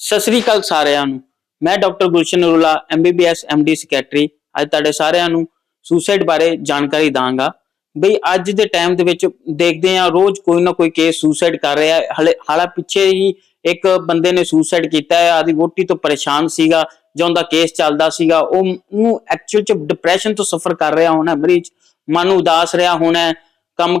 ਸਤਿ ਸ੍ਰੀ ਅਕਾਲ ਸਾਰਿਆਂ ਨੂੰ। ਮੈਂ doctor Gulshan Narula MBBS MD secretary ਅੱਜ ਤੁਹਾਡੇ ਸਾਰਿਆਂ ਨੂੰ ਸੁਸਾਈਡ ਬਾਰੇ ਜਾਣਕਾਰੀ ਦਾਂਗਾ। ਬਈ ਅੱਜ ਦੇ ਟਾਈਮ ਦੇ ਵਿੱਚ ਦੇਖਦੇ ਆ ਰੋਜ਼ ਕੋਈ ਨਾ ਕੋਈ ਕੇਸ ਸੁਸਾਈਡ ਕਰ ਰਿਹਾ ਹਲੇ, ਹਾਲਾ ਪਿੱਛੇ ਹੀ ਇੱਕ ਬੰਦੇ ਨੇ ਸੁਸਾਈਡ ਕੀਤਾ ਹੈ। ਆਦੀ ਵੋਟੀ ਤੋਂ ਪਰੇਸ਼ਾਨ ਸੀਗਾ, ਜਾਂ ਉਹਦਾ ਕੇਸ ਚੱਲਦਾ ਸੀਗਾ। ਉਹ ਨੂੰ ਐਕਚੁਅਲ ਚ ਡਿਪਰੈਸ਼ਨ ਤੋਂ ਸਫਰ ਕਰ ਰਿਹਾ ਹੋਣਾ ਮਰੀਜ਼ ਮਨ ਉਦਾਸ ਰਿਹਾ ਹੋਣਾ ਕੰਮ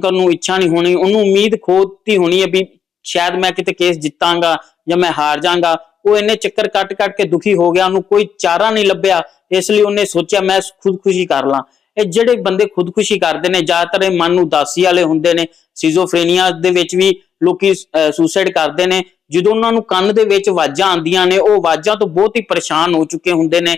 ਕਰਨ ਨੂੰ ਇੱਛਾ ਨਹੀਂ ਹੋਣੀ। ਉਹਨੂੰ ਉਮੀਦ ਖੋਤੀ ਹੋਣੀ ਹੈ ਵੀ ਸ਼ਾਇਦ ਮੈਂ ਕਿਤੇ ਕੇਸ ਜਿੱਤਾਂਗਾ ਜਾਂ ਮੈਂ ਹਾਰ ਜਾਵਾਂਗਾ, ਉਹ ਇੰਨੇ ਚੱਕਰ ਕੱਟ ਕੱਟ ਕੇ ਦੁਖੀ ਹੋ ਗਿਆ, ਉਹਨੂੰ ਕੋਈ ਚਾਰਾ ਨਹੀਂ ਲੱਭਿਆ, ਇਸ ਲਈ ਉਹਨੇ ਸੋਚਿਆ ਮੈਂ ਖੁਦਕੁਸ਼ੀ ਕਰ ਲਾਂ। ਇਹ ਜਿਹੜੇ ਬੰਦੇ ਖੁਦਕੁਸ਼ੀ ਕਰਦੇ ਨੇ, ਜ਼ਿਆਦਾਤਰ ਇਹ ਮਨ ਨੂੰ ਉਦਾਸੀ ਵਾਲੇ ਹੁੰਦੇ ਨੇ ਸਿਜ਼ੋਫਰੇਨੀਆ ਦੇ ਵਿੱਚ ਵੀ ਲੋਕੀ ਸੁਸਾਈਡ ਕਰਦੇ ਨੇ। ਜਦੋਂ ਉਹਨਾਂ ਨੂੰ ਕੰਨ ਦੇ ਵਿੱਚ ਆਵਾਜ਼ਾਂ ਆਉਂਦੀਆਂ ਨੇ, ਉਹ ਆਵਾਜ਼ਾਂ ਤੋਂ ਬਹੁਤ ਹੀ ਪਰੇਸ਼ਾਨ ਹੋ ਚੁੱਕੇ ਹੁੰਦੇ ਨੇ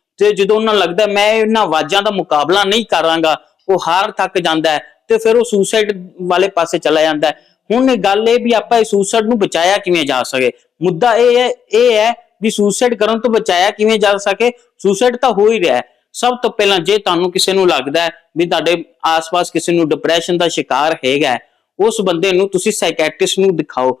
ਤੇ ਜਦੋਂ ਉਹਨਾਂ ਨੂੰ ਲੱਗਦਾ ਮੈਂ ਇਹਨਾਂ ਆਵਾਜ਼ਾਂ ਦਾ ਮੁਕਾਬਲਾ ਨਹੀਂ ਕਰਾਂਗਾ, ਉਹ ਹਾਰ ਥੱਕ ਜਾਂਦਾ ਤੇ ਫਿਰ ਉਹ ਸੁਸਾਈਡ ਵਾਲੇ ਪਾਸੇ ਚਲਾ ਜਾਂਦਾ ਹੈ। ਹੁਣ ਗੱਲ ਇਹ ਵੀ ਆਪਾਂ ਇਹ ਸੁਸਾਈਡ ਨੂੰ ਬਚਾਇਆ ਕਿਵੇਂ ਜਾ ਸਕੇ? ਮੁੱਦਾ ਇਹ ਹੈ ਇਹ ਹੈ ਵੀ ਸੁਸਾਈਡ ਕਰਨ ਤੋਂ ਬਚਾਇਆ ਕਿਵੇਂ ਜਾ ਸਕੇ? ਸੁਸਾਈਡ ਤਾਂ ਹੋ ਹੀ ਰਿਹਾ ਹੈ। ਸਭ ਤੋਂ ਪਹਿਲਾਂ ਜੇ ਤੁਹਾਨੂੰ ਕਿਸੇ ਨੂੰ ਲੱਗਦਾ ਹੈ ਵੀ ਤੁਹਾਡੇ ਆਸ-ਪਾਸ ਕਿਸੇ ਨੂੰ ਡਿਪਰੈਸ਼ਨ ਦਾ ਸ਼ਿਕਾਰ ਹੈਗਾ ਉਸ ਬੰਦੇ ਨੂੰ ਤੁਸੀਂ ਸਾਈਕੈਟ੍ਰਿਸਟ ਨੂੰ ਦਿਖਾਓ।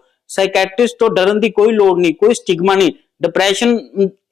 ਸਾਈਕੈਟ੍ਰਿਸਟ ਤੋਂ ਡਰਨ ਦੀ ਕੋਈ ਲੋੜ ਨਹੀਂ, ਕੋਈ ਸਟਿਗਮਾ ਨਹੀਂ। ਡਿਪਰੈਸ਼ਨ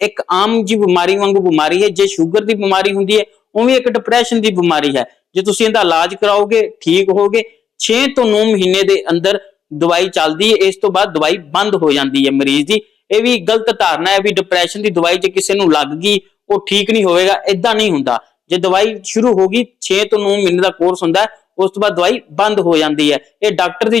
ਇੱਕ ਆਮ ਜੀ ਬਿਮਾਰੀ ਵਾਂਗੂ ਬਿਮਾਰੀ ਹੈ, ਜੇ ਸ਼ੂਗਰ ਦੀ ਬਿਮਾਰੀ ਹੁੰਦੀ ਹੈ, ਉਵੇਂ ਇੱਕ ਡਿਪਰੈਸ਼ਨ ਦੀ ਬਿਮਾਰੀ ਹੈ। ਜੇ ਤੁਸੀਂ ਇਹਦਾ ਇਲਾਜ ਕਰਾਓਗੇ, ਠੀਕ ਹੋਗੇ 6 ਤੋਂ 9 ਮਹੀਨੇ ਦੇ ਅੰਦਰ ਦਵਾਈ ਚੱਲਦੀ ਹੈ, ਇਸ ਤੋਂ ਬਾਅਦ ਦਵਾਈ ਬੰਦ ਹੋ ਜਾਂਦੀ ਹੈ ਮਰੀਜ਼ ਦੀ। ਇਹ ਵੀ ਗਲਤ ਧਾਰਨਾ ਹੈ ਵੀ ਡਿਪਰੈਸ਼ਨ ਦੀ ਦਵਾਈ ਜੇ ਕਿਸੇ ਨੂੰ ਲੱਗ ਗਈ, ਉਹ ਠੀਕ ਨਹੀਂ ਹੋਵੇਗਾ ਇਦਾਂ ਨਹੀਂ ਹੁੰਦਾ। ਜੇ ਦਵਾਈ ਸ਼ੁਰੂ ਹੋ ਗਈ 6 ਤੋਂ 9 ਮਹੀਨੇ ਦਾ ਕੋਰਸ ਹੁੰਦਾ ਉਸ ਤੋਂ ਬਾਅਦ ਦਵਾਈ ਬੰਦ ਹੋ ਜਾਂਦੀ ਹੈ। ਇਹ ਡਾਕਟਰ ਦੀ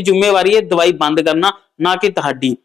ਜ਼ਿੰਮੇਵਾਰੀ ਹੈ ਦਵਾਈ ਬੰਦ ਕਰਨਾ, ਨਾ ਕਿ ਤੁਹਾਡੀ।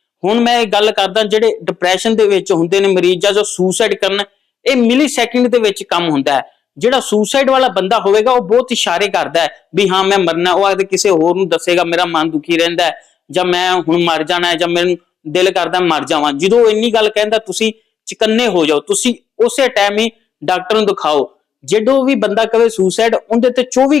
ਹੁਣ ਮੈਂ ਇਹ ਗੱਲ ਕਰਦਾ, ਜਿਹੜੇ ਡਿਪਰੈਸ਼ਨ ਦੇ ਵਿੱਚ ਹੁੰਦੇ ਨੇ ਮਰੀਜ਼, ਜਾਂ ਜੋ ਸੁਸਾਈਡ ਕਰਨ, ਇਹ ਮਿਲੀ ਸੈਕਿੰਡ ਦੇ ਵਿੱਚ ਕੰਮ ਹੁੰਦਾ ਹੈ। ਜਿਹੜਾ ਸੁਸਾਈਡ ਵਾਲਾ ਬੰਦਾ ਹੋਵੇਗਾ, ਉਹ ਬਹੁਤ ਇਸ਼ਾਰੇ ਕਰਦਾ ਹੈ ਵੀ ਹਾਂ, ਮੈਂ ਮਰਨਾ, ਉਹ ਆਖਦੇ ਕਿਸੇ ਹੋਰ ਨੂੰ ਦੱਸੇਗਾ, ਮੇਰਾ ਮਨ ਦੁਖੀ ਰਹਿੰਦਾ ਹੈ ਜਾਂ ਮੈਂ ਹੁਣ ਮਰ ਜਾਣਾ ਹੈ ਜਾਂ ਮੈਨੂੰ ਦਿਲ ਕਰਦਾ ਮਰ ਜਾਵਾਂ। ਜਦੋਂ ਉਹ ਇੰਨੀ ਗੱਲ ਕਹਿੰਦਾ, ਤੁਸੀਂ ਚਿਕੰਨੇ ਹੋ ਜਾਓ, ਤੁਸੀਂ ਉਸੇ ਟਾਈਮ ਹੀ ਡਾਕਟਰ ਨੂੰ ਦਿਖਾਓ। ਜਦੋਂ ਵੀ ਬੰਦਾ ਕਵੇ ਸੁਸਾਈਡ ਉਹਦੇ ਤੇ 24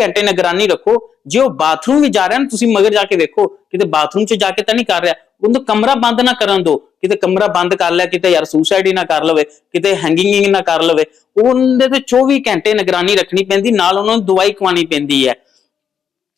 ਘੰਟੇ ਨਿਗਰਾਨੀ ਰੱਖੋ। ਜੇ ਉਹ ਬਾਥਰੂਮ ਵੀ ਜਾ ਰਿਹਾ ਨਾ, ਤੁਸੀਂ ਮਗਰ ਜਾ ਕੇ ਵੇਖੋ, ਕਿਤੇ ਬਾਥਰੂਮ 'ਚ ਜਾ ਕੇ ਤਾਂ ਨਹੀਂ ਕਰ ਰਿਹਾ। ਉਹਨੂੰ ਕਮਰਾ ਬੰਦ ਨਾ ਕਰਨ ਦਿਓ ਕਿਤੇ ਕਮਰਾ ਬੰਦ ਕਰ ਲਿਆ ਕਿਤੇ ਯਾਰ ਸੁਸਾਈਡ ਹੀ ਨਾ ਕਰ ਲਵੇ ਕਿਤੇ ਹੈਂਗਿੰਗ ਨਾ ਕਰ ਲਵੇ ਉਹਦੇ ਤੇ 24 ਘੰਟੇ ਨਿਗਰਾਨੀ ਰੱਖਣੀ ਪੈਂਦੀ ਨਾਲ ਉਹਨਾਂ ਨੂੰ ਦਵਾਈ ਖਵਾਣੀ ਪੈਂਦੀ ਹੈ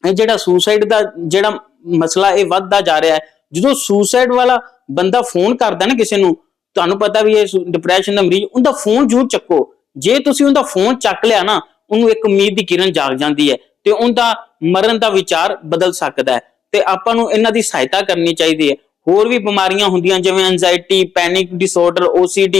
ਇਹ ਜਿਹੜਾ ਸੁਸਾਈਡ ਦਾ ਜਿਹੜਾ ਮਸਲਾ ਇਹ ਵੱਧਦਾ ਜਾ ਰਿਹਾ ਹੈ ਜਦੋਂ ਸੁਸਾਈਡ ਵਾਲਾ ਬੰਦਾ ਫੋਨ ਕਰਦਾ ਨਾ ਕਿਸੇ ਨੂੰ ਤੁਹਾਨੂੰ ਪਤਾ ਵੀ ਇਹ ਡਿਪਰੈਸ਼ਨ ਦਾ ਮਰੀਜ਼ ਉਹਦਾ ਫੋਨ ਜ਼ਰੂਰ ਚੱਕੋ ਜੇ ਤੁਸੀਂ ਉਹਦਾ ਫੋਨ ਚੱਕ ਲਿਆ ਨਾ ਉਹਨੂੰ ਇੱਕ ਉਮੀਦ ਦੀ ਕਿਰਨ ਜਾਗ ਜਾਂਦੀ ਹੈ ਤੇ ਉਹਦਾ ਮਰਨ ਦਾ ਵਿਚਾਰ ਬਦਲ ਸਕਦਾ ਹੈ ਤੇ ਆਪਾਂ ਨੂੰ ਇਹਨਾਂ ਦੀ ਸਹਾਇਤਾ ਕਰਨੀ ਚਾਹੀਦੀ ਹੈ ਹੋਰ ਵੀ ਬਿਮਾਰੀਆਂ ਹੁੰਦੀਆਂ, ਜਿਵੇਂ ਐਂਜ਼ਾਇਟੀ ਪੈਨਿਕ ਡਿਸਆਰਡਰ OCD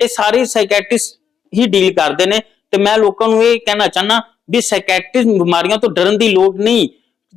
ਇਹ ਸਾਰੇ ਸਾਈਕੈਟ੍ਰਿਸਟ ਹੀ ਡੀਲ ਕਰਦੇ ਨੇ। ਤੇ ਮੈਂ ਲੋਕਾਂ ਨੂੰ ਇਹ ਕਹਿਣਾ ਚਾਹਨਾ ਵੀ ਸਾਈਕੈਟ੍ਰਿਸਟ ਬਿਮਾਰੀਆਂ ਤੋਂ ਡਰਨ ਦੀ ਲੋੜ ਨਹੀਂ।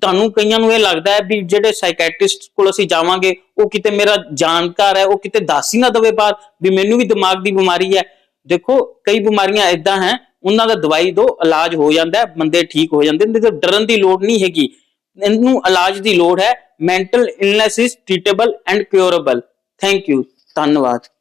ਤੁਹਾਨੂੰ ਕਈਆਂ ਨੂੰ ਇਹ ਲੱਗਦਾ ਹੈ ਵੀ ਜਿਹੜੇ ਸਾਈਕੈਟ੍ਰਿਸਟ ਕੋਲ ਅਸੀਂ ਜਾਵਾਂਗੇ, ਉਹ ਕਿਤੇ ਮੇਰਾ ਜਾਣਕਾਰ ਹੈ, ਉਹ ਕਿਤੇ ਦੱਸ ਹੀ ਨਾ ਦਵੇ ਬਾਹਰ ਵੀ ਮੈਨੂੰ ਵੀ ਦਿਮਾਗ ਦੀ ਬਿਮਾਰੀ ਹੈ। ਦੇਖੋ, ਕਈ ਬਿਮਾਰੀਆਂ ਇਦਾਂ ਹੈ, ਉਹਨਾਂ ਦਾ ਦਵਾਈ ਦੋ, ਇਲਾਜ ਹੋ ਜਾਂਦਾ ਹੈ, ਬੰਦੇ ਠੀਕ ਹੋ ਜਾਂਦੇ ਨੇ ਤੇ ਡਰਨ ਦੀ ਲੋੜ ਨਹੀਂ ਹੈਗੀ। ਇਹਨੂੰ ਇਲਾਜ ਦੀ ਲੋੜ ਹੈ mental illness is treatable and curable thank you ਧੰਨਵਾਦ।